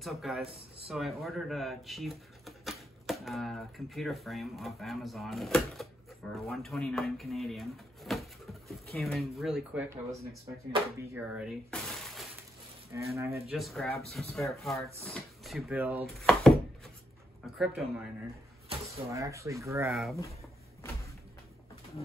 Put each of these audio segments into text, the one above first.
What's up guys? So I ordered a cheap uh, computer frame off Amazon for 129 Canadian. Came in really quick, I wasn't expecting it to be here already. And I had just grabbed some spare parts to build a crypto miner. So I actually grabbed uh,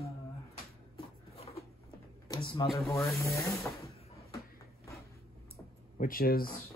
this motherboard here, which is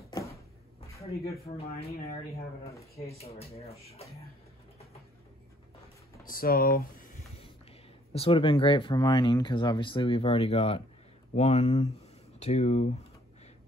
pretty good for mining. I already have it on a case over here. I'll show you. So this would have been great for mining because obviously we've already got one, two,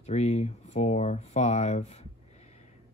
three, four, five.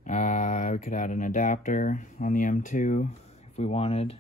Uh, we could add an adapter on the M2 if we wanted.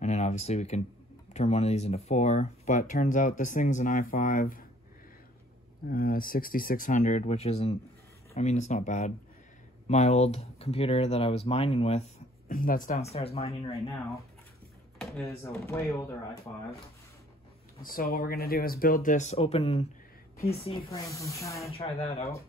And then obviously we can turn one of these into four. But turns out this thing's an i5 uh, 6600, which isn't I mean, it's not bad. My old computer that I was mining with, that's downstairs mining right now, is a way older i5. So what we're gonna do is build this open PC frame from China, try that out.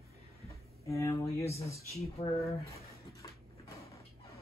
And we'll use this cheaper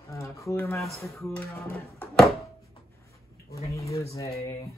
uh, Cooler Master cooler on it. We're gonna use a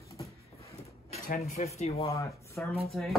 1050 watt Thermaltake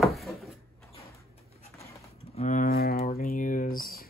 uh, we're gonna use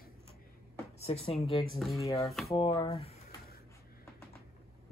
16 gigs of DDR4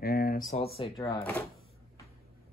and a solid state drive.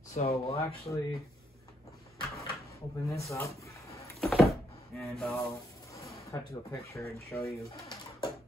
So we'll actually open this up and I'll cut to a picture and show you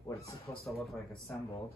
what it's supposed to look like assembled.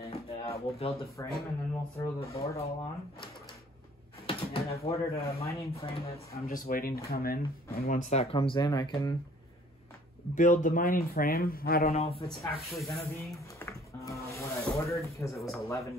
And uh, we'll build the frame and then we'll throw the board all on and I've ordered a mining frame that I'm just waiting to come in. And once that comes in, I can build the mining frame. I don't know if it's actually going to be uh, what I ordered because it was $11,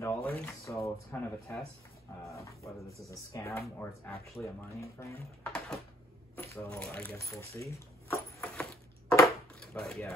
so it's kind of a test uh, whether this is a scam or it's actually a mining frame. So I guess we'll see. But yeah,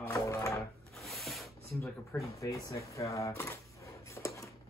uh, seems like a pretty basic uh,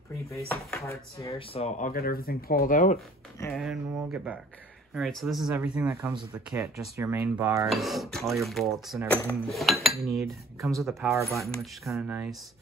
pretty basic parts here, so I'll get everything pulled out and we'll get back. All right, so this is everything that comes with the kit, just your main bars, all your bolts and everything you need. It comes with a power button, which is kind of nice,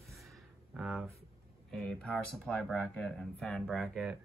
uh, a power supply bracket and fan bracket.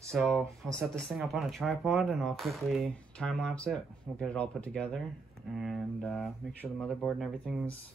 So I'll set this thing up on a tripod and I'll quickly time lapse it. We'll get it all put together and uh, make sure the motherboard and everything's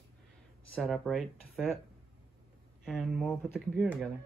set up right to fit and we'll put the computer together.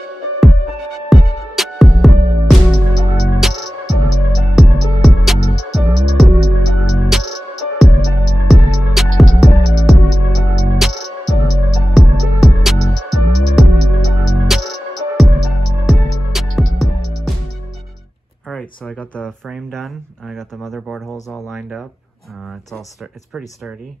Alright, so I got the frame done. I got the motherboard holes all lined up. Uh, it's all it's pretty sturdy.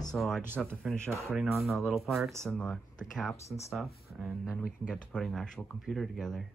So I just have to finish up putting on the little parts and the, the caps and stuff, and then we can get to putting the actual computer together.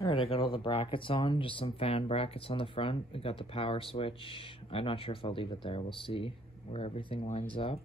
Alright, I got all the brackets on, just some fan brackets on the front. We got the power switch. I'm not sure if I'll leave it there, we'll see where everything lines up.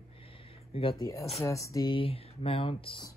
We got the SSD mounts.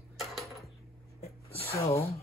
So,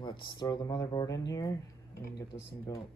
let's throw the motherboard in here and get this thing built.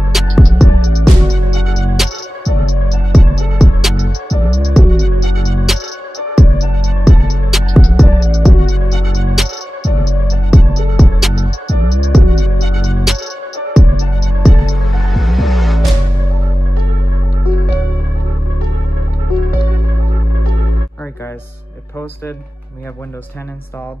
Posted. We have Windows 10 installed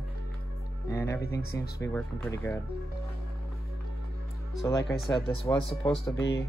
and everything seems to be working pretty good. So like I said, this was supposed to be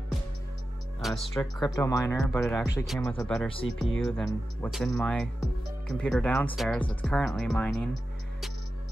a strict crypto miner, but it actually came with a better CPU than what's in my computer downstairs that's currently mining.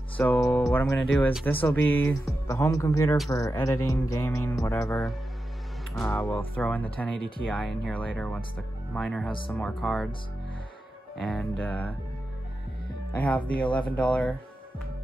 So what I'm gonna do is this will be the home computer for editing, gaming, whatever. Uh, we'll throw in the 1080 Ti in here later once the miner has some more cards. And uh, I have the $11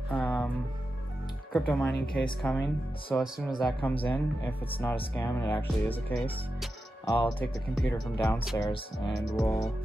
um, crypto mining case coming. So as soon as that comes in, if it's not a scam and it actually is a case, I'll take the computer from downstairs and we'll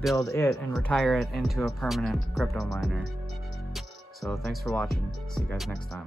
build it and retire it into a permanent crypto miner. So thanks for watching. See you guys next time.